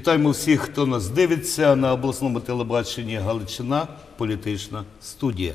Вітаємо всіх, хто нас дивиться на обласному телебаченні Галичина, політична студія.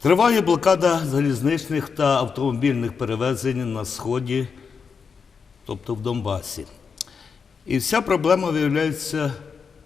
Триває блокада залізничних та автомобільних перевезень на сході, тобто в Донбасі. І вся проблема виявляється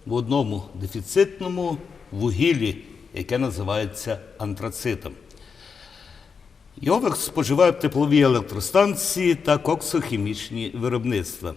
в одному дефіцитному вугіллі, яке називається антрацитом. Його споживають теплові електростанції та коксохімічні виробництва.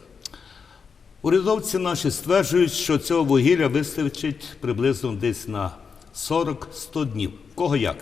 Урядовці наші стверджують, що цього вугілля вистачить приблизно десь на 40-100 днів. Кого як?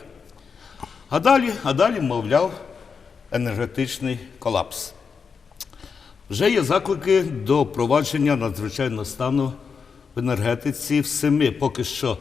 А далі, а далі, мовляв, енергетичний колапс. Вже є заклики до впровадження надзвичайного стану в енергетиці в семи, поки що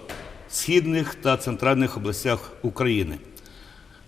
східних та центральних областях України.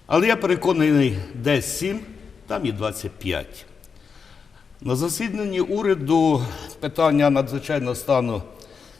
Але я переконаний, де 7, там і 25. На засіданні уряду питання надзвичайного стану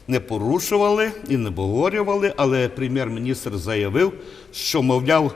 не порушували і не обговорювали, але прем'єр-міністр заявив, що, мовляв,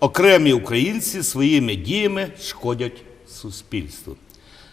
окремі українці своїми діями шкодять суспільству.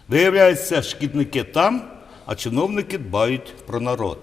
Виявляється, шкідники там, а чиновники дбають про народ.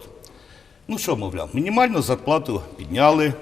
Ну що, мовляв, мінімальну зарплату підняли,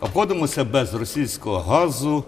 обходимося без російського газу,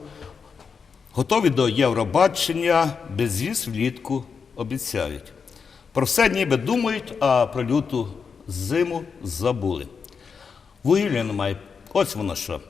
готові до Євробачення, безвіз влітку обіцяють. Про все ніби думають, а про люту зиму забули. Вугілля немає. Ось воно що.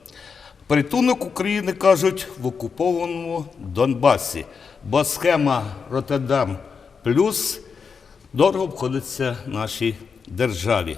Порятунок України кажуть в окупованому Донбасі, бо схема Роттердам плюс дорого обходиться нашій державі.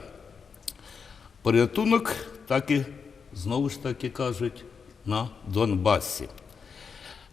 Порятунок так і знову ж таки кажуть на Донбасі.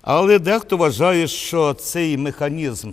Але дехто вважає, що цей механізм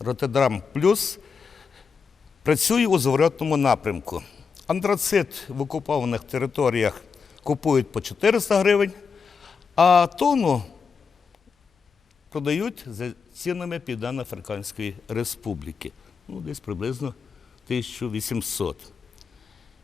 Роттердам плюс працює у зворотному напрямку. Антрацит в окупованих територіях купують по 400 гривень, а тонну продають за цінами Південно-Африканської Республіки. Ну, десь приблизно 1800.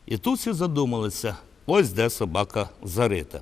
І тут всі задумалися, ось де собака зарита.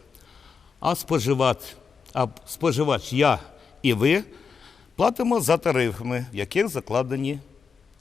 А споживати, а споживач я і ви платимо за тарифами, в яких закладені,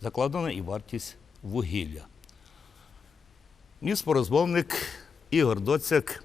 закладена і вартість вугілля. Мій спорозмовник Ігор Доцяк,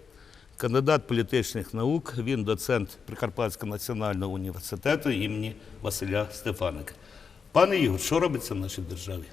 кандидат політичних наук, він доцент Прикарпатського національного університету імені Василя Стефаника. Пане Ігор, що робиться в нашій державі?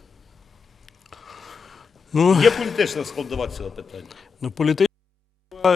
Ну, Є політична складова цього питання. ну політична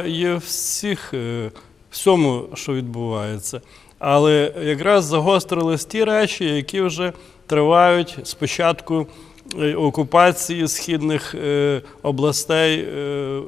є всіх, е, всьому, що відбувається. Але якраз загострились ті речі, які вже тривають з початку е, окупації східних е, областей е,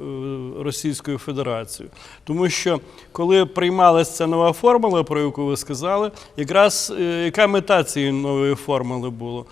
Російською Федерацією. Тому що коли приймалася ця нова формула, про яку ви сказали, якраз яка мета цієї нової формули була?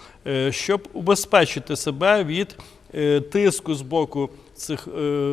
Щоб убезпечити себе від тиску з боку цих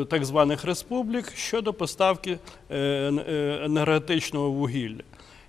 так званих республік щодо поставки ен- енергетичного вугілля.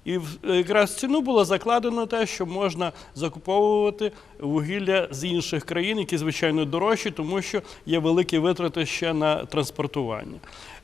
І якраз в ціну було закладено те, що можна закуповувати вугілля з інших країн, які звичайно дорожчі, тому що є великі витрати ще на транспортування.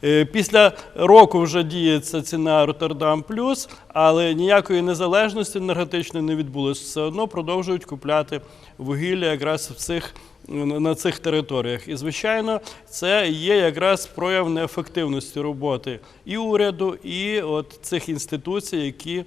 Е, Після року вже діє ця ціна Роттердам Плюс, але ніякої незалежності енергетичної не відбулося. Все одно продовжують купляти вугілля якраз в цих на цих територіях. І, звичайно, це є якраз прояв неефективності роботи і уряду, і от цих інституцій, які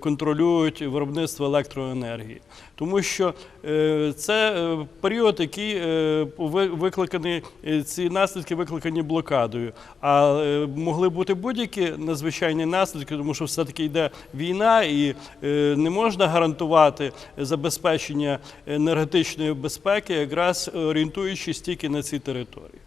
контролюють виробництво електроенергії. Тому що е, це е, період, який е, викликаний, е, ці наслідки викликані блокадою. А е, могли бути будь-які надзвичайні наслідки, тому що все-таки йде війна, і е, не можна гарантувати забезпечення енергетичної безпеки, якраз орієнтуючись тільки на ці території.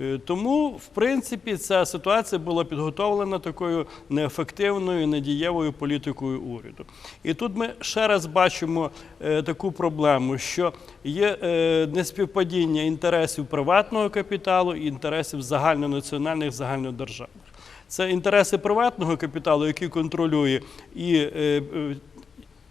Е, Тому, в принципі, ця ситуація була підготовлена такою неефективною, недієвою політикою уряду. І тут ми ще раз бачимо е, таку проблему, що є е, неспівпадіння інтересів приватного капіталу і інтересів загальнонаціональних, загальнодержавних. Це інтереси приватного капіталу, який контролює і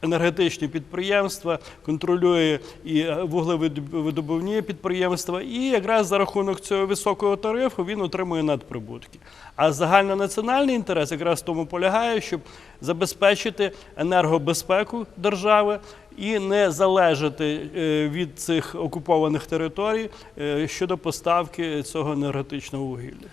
енергетичні підприємства, контролює і е, вуглевидобувні підприємства, і якраз за рахунок цього високого тарифу він отримує надприбутки. А загальнонаціональний інтерес якраз в тому полягає, щоб забезпечити енергобезпеку держави і не залежати е, від цих окупованих територій е, щодо поставки цього енергетичного вугілля.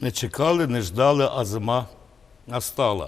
Не чекали, не ждали, а зима настала.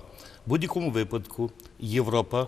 В будь-якому випадку Європа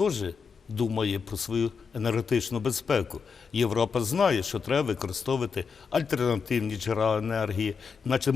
теж думає про свою енергетичну безпеку. Європа знає, що треба використовувати альтернативні джерела енергії, значить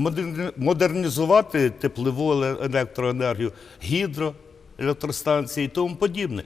модернізувати теплову еле- електроенергію, гідроелектростанції і тому подібне.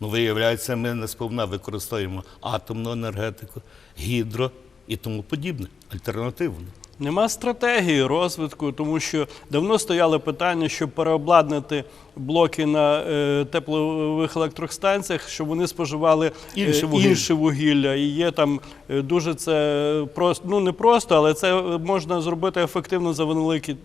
Ну, виявляється, ми не сповна використовуємо атомну енергетику, гідро і тому подібне, альтернативну. Нема стратегії розвитку, тому що давно стояло питання, щоб переобладнати блоки на е, теплових електростанціях, щоб вони споживали е, Інше вугілля. інше вугілля. І є там е, дуже це просто, ну не просто, але це можна зробити ефективно за великий,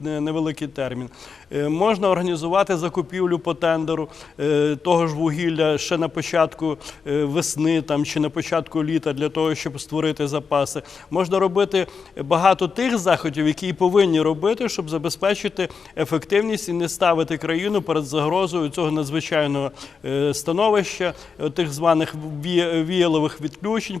невеликий термін. Е, можна організувати закупівлю по тендеру е, того ж вугілля ще на початку е, весни там, чи на початку літа для того, щоб створити запаси. Можна робити багато тих заходів, які повинні робити, щоб забезпечити ефективність і не ставити країну перед загрозою цього надзвичайного е, становища, е, тих званих ві- віялових відключень,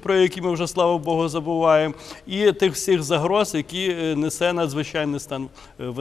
про які ми вже слава Богу забуваємо, і тих всіх загроз, які е, несе надзвичайний стан в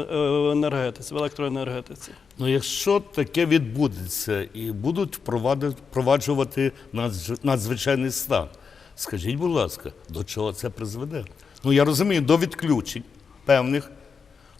енергетиці, в електроенергетиці. Ну, якщо таке відбудеться і будуть впроваджувати надз- надзвичайний стан, скажіть, будь ласка, до чого це призведе? Ну, я розумію, до відключень певних,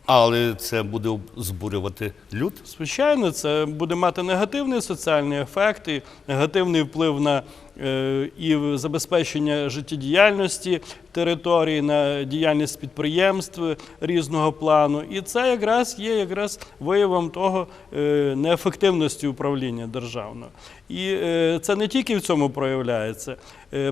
але це буде збурювати люд. Звичайно, це буде мати негативний соціальний ефект і негативний вплив на е, і забезпечення життєдіяльності території, на діяльність підприємств різного плану. І це якраз є якраз виявом того е, неефективності управління державного. І е, це не тільки в цьому проявляється. Е,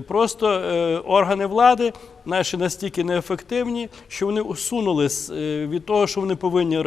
Просто е, органи влади наші настільки неефективні, що вони усунулись е, від того, що вони повинні е,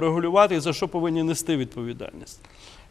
регулювати і за що повинні нести відповідальність.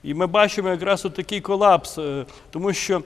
І ми бачимо якраз от такий колапс, е, тому що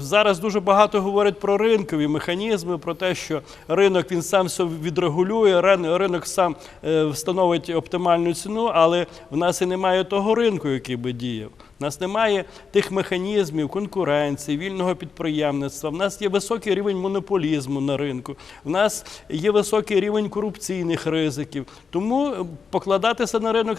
зараз дуже багато говорять про ринкові механізми, про те, що ринок він сам все відрегулює, ринок сам встановить оптимальну ціну, але в нас і немає того ринку, який би діяв. У нас немає тих механізмів конкуренції, вільного підприємництва. В нас є високий рівень монополізму на ринку. В нас є високий рівень корупційних ризиків. Тому е, покладатися на ринок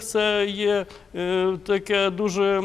це є е, таке дуже.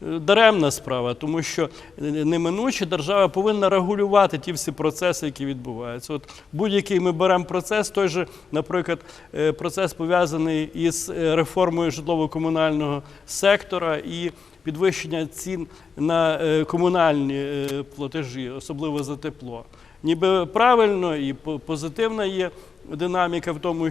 Даремна справа, тому що неминуче держава повинна регулювати ті всі процеси, які відбуваються. От будь-який ми беремо процес, той же, наприклад, е, процес пов'язаний із е, реформою житлово-комунального сектора і підвищення цін на е, комунальні платежі, особливо за тепло. Ніби правильно і позитивна є динаміка в тому,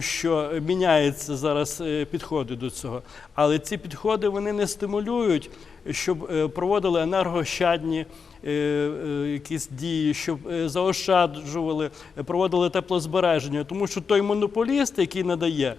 що міняються зараз підходи до цього. Але ці підходи вони не стимулюють, щоб е, проводили енергощадні е, е, якісь дії, щоб заощаджували, проводили теплозбереження. Тому що той монополіст, який надає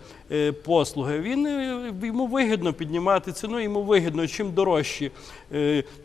послуги, він йому вигідно піднімати ціну, йому вигідно, чим дорожчі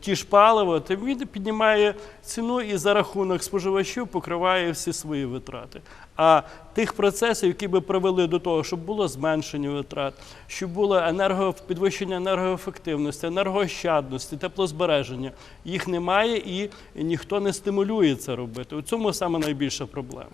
ті ж паливо, тим він піднімає ціну і за рахунок споживачів покриває всі свої витрати. А тих процесів, які би привели до того, щоб було зменшення витрат, щоб було енерго, підвищення енергоефективності, енергоощадності, теплозбереження, їх немає і ніхто не стимулює це робити. У цьому саме найбільша проблема.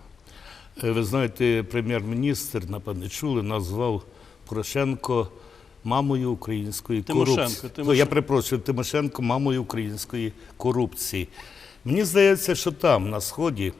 Е, Ви знаєте, прем'єр-міністр, напевне, чули, назвав Порошенко мамою української Тимошенко, корупції. Тимошенко. Ну, Я перепрошую, Тимошенко мамою української корупції. Мені здається, що там, на Сході,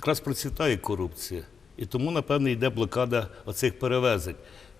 якраз процвітає корупція. І тому, напевне, йде блокада оцих перевезень.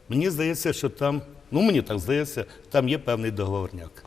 Мені здається, що там, ну мені так здається, там є певний договорняк.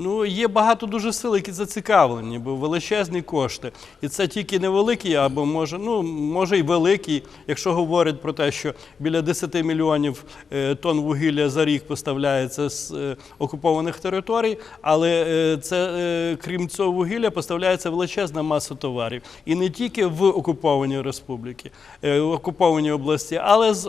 Ну, є багато дуже сил, які зацікавлені, бо величезні кошти. І це тільки невеликі, або може, ну, може й великі, якщо говорять про те, що біля 10 мільйонів е, тонн вугілля за рік поставляється з е, окупованих територій, але е, це, крім цього вугілля, поставляється величезна маса товарів. І не тільки в окуповані республіки, в окуповані області, але з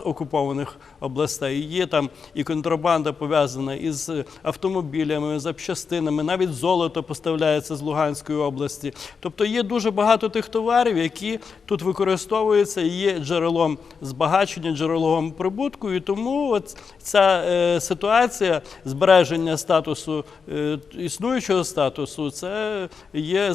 окупованих областей. Є там і контрабанда пов'язана із автомобілями, запчастинами, запчастинами, навіть золото поставляється з Луганської області. Тобто є дуже багато тих товарів, які тут використовуються і є джерелом збагачення, джерелом прибутку. І тому от ця е, ситуація збереження статусу е, існуючого статусу, це є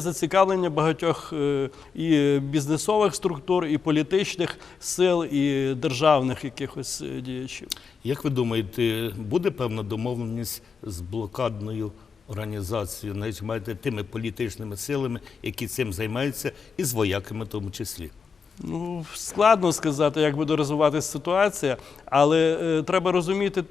зацікавлення багатьох е, і бізнесових структур, і політичних сил, і державних якихось е, діячів. Як ви думаєте, буде певна домовленість з блокадною організацією, навіть маєте тими політичними силами, які цим займаються, і з вояками в тому числі? Ну, складно сказати, як буде розвиватися ситуація, але е, треба розуміти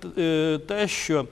е, те, що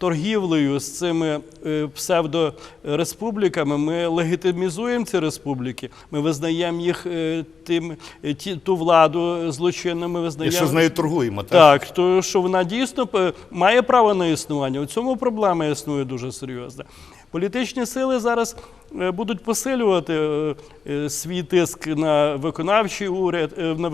торгівлею з цими е, псевдореспубліками ми легітимізуємо ці республіки, ми визнаємо їх е, тим, е, ті, ту владу злочинну, ми визнаємо. Якщо з нею торгуємо, так? Так, то що вона дійсно має право на існування. У цьому проблема існує дуже серйозна. Політичні сили зараз е, будуть посилювати е, е, свій тиск на виконавчий уряд,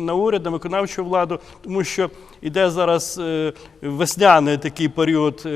на, уряд, на виконавчу владу, тому що йде зараз весняний такий період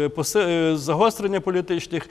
загострення політичних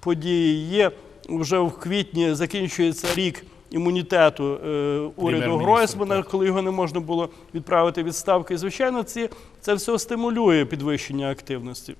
подій. Є вже в квітні закінчується рік імунітету е, уряду Гройсмана, коли його не можна було відправити в відставку. І, звичайно, ці, це все стимулює підвищення активності.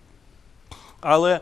Але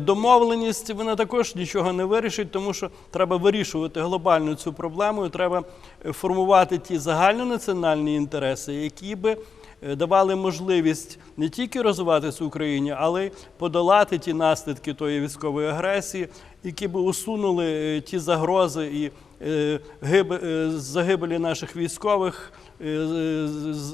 домовленість вона також нічого не вирішить, тому що треба вирішувати глобальну цю проблему. і Треба е, формувати ті загальнонаціональні інтереси, які би е, давали можливість не тільки розвиватися в Україні, але й подолати ті наслідки тої військової агресії, які би усунули е, ті загрози і е, гиб- е, загибелі наших військових е,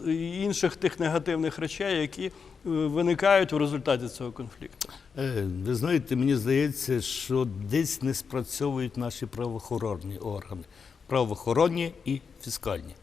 і інших тих негативних речей, які е, виникають в результаті цього конфлікту. Е, Ви знаєте, мені здається, що десь не спрацьовують наші правоохоронні органи. Правоохоронні і фіскальні.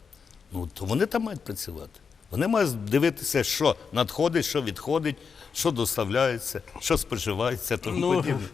Ну, то вони там мають працювати. Вони мають дивитися, що надходить, що відходить, що доставляється, що споживається, тому Ну, подібне.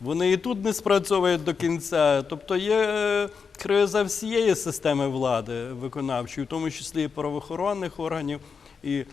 вони і тут не спрацьовують до кінця. Тобто є е, криза всієї системи влади виконавчої, в тому числі і правоохоронних органів, і,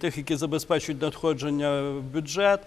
тих, які забезпечують надходження в бюджет.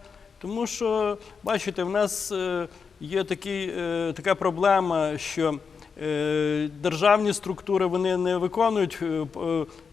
Тому що, бачите, в нас е, є такий, е, така проблема, що е, державні структури вони не виконують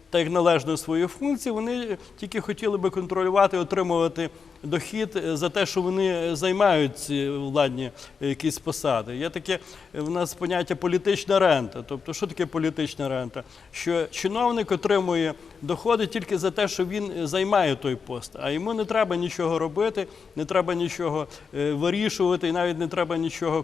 так належно свої функції, вони тільки хотіли би контролювати, отримувати дохід е, за те, що вони займають ці владні е, якісь посади. Є таке е, в нас поняття політична рента. Тобто, що таке політична рента? Що чиновник отримує доходи тільки за те, що він е, займає той пост, а йому не треба нічого робити, не треба нічого е, вирішувати і навіть не треба нічого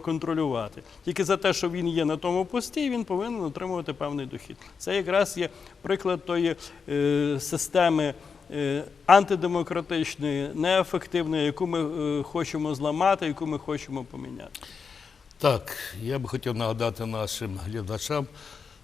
контролювати. Тільки за те, що він є на тому пості, він повинен отримувати певний дохід. Це якраз є приклад тої е, системи е, антидемократичної, неефективної, яку ми е, хочемо зламати, яку ми хочемо поміняти. Так, я би хотів нагадати нашим глядачам.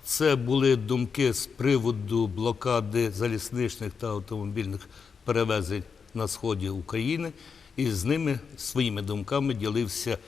Це були думки з приводу блокади залізничних та автомобільних перевезень на сході України. І з ними своїми думками ділився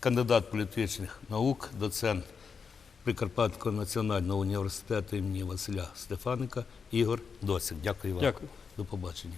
кандидат політичних наук, доцент Прикарпатського національного університету імені Василя Стефаника Ігор Досик. Дякую вам. Дякую. До побачення.